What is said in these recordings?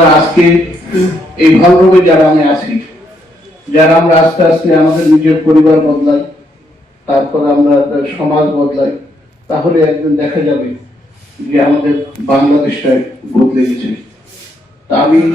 আজকে এই ভালোভাবে যারা আমি আছি। যারা আমরা আস্তে আস্তে আমাদের নিজের পরিবার বদলাই, তারপর আমরা সমাজ বদলাই, তাহলে একদিন দেখা যাবে যে আমাদের বাংলাদেশটা বদলে গেছে। তা আমি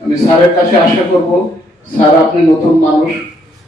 আমি স্যারের কাছে আশা করব, স্যার আপনি নতুন মানুষ,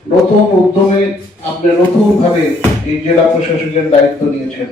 নতুন উদ্যমে আপনি নতুন ভাবে এই জেলা প্রশাসকের দায়িত্ব নিয়েছেন।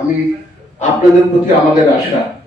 আমি আপনাদের প্রতি আমাদের আশা।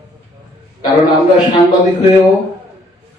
কারণ আমরা সাংবাদিক হয়েও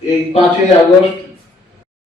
এই পাঁচই আগস্ট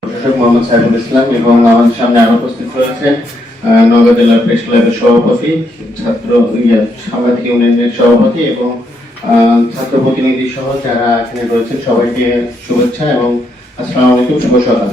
প্রশাসক মোহাম্মদ সাইফুল ইসলাম এবং আমাদের সামনে আরও উপস্থিত রয়েছেন জেলা প্রেস ক্লাবের সভাপতি ছাত্র ইয়ে, সাংবাদিক ইউনিয়নের সভাপতি এবং ছাত্র প্রতিনিধি সহ যারা এখানে রয়েছেন সবাইকে শুভেচ্ছা এবং আসসালামু আলাইকুম শুভ সকাল।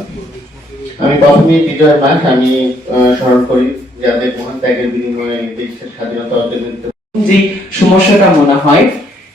আমি প্রথমে বিজয় মাস আমি আহ, স্মরণ করি যাদের মহান ত্যাগের বিনিময়ে দেশের স্বাধীনতা অর্জনের যে সমস্যাটা মনে হয়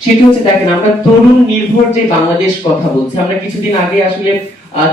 সেটা হচ্ছে, দেখেন, আমরা তরুণ নির্ভর যে বাংলাদেশ কথা বলছি, আমরা কিছুদিন আগে আসলে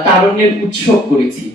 তারুণ্যের উৎসব করেছি।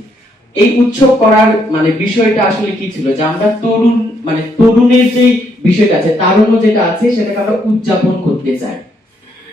এই উৎসব করার মানে বিষয়টা আসলে কি ছিল? যে আমরা তরুণ মানে তরুণের যে বিষয়টা আছে, তারুণ্য যেটা আছে, সেটাকে আমরা উদযাপন করতে চাই।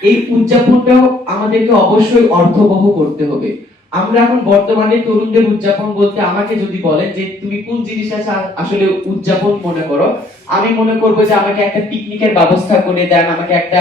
এই উদযাপনটাও আমাদেরকে অবশ্যই অর্থবহ করতে হবে। আমরা এখন বর্তমানে তরুণদের উদযাপন বলতে আমাকে যদি বলেন যে তুমি কোন জিনিসটা আসলে উদযাপন মনে করো? আমি মনে করব যে আমাকে একটা পিকনিকের ব্যবস্থা করে দেন, আমাকে একটা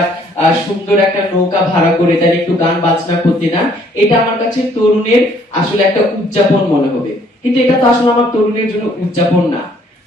সুন্দর একটা নৌকা ভাড়া করে দেন, একটু গান বাজনা করতে দেন এটা আমার কাছে তরুণের আসলে একটা উদযাপন মনে হবে। কিন্তু এটা তো আসলে আমার তরুণের জন্য উদযাপন না।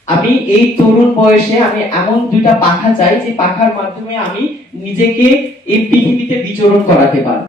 আমি এই তরুণ বয়সে আমি এমন দুইটা পাখা চাই যে পাখার মাধ্যমে আমি নিজেকে এই পৃথিবীতে বিচরণ করাতে পারব।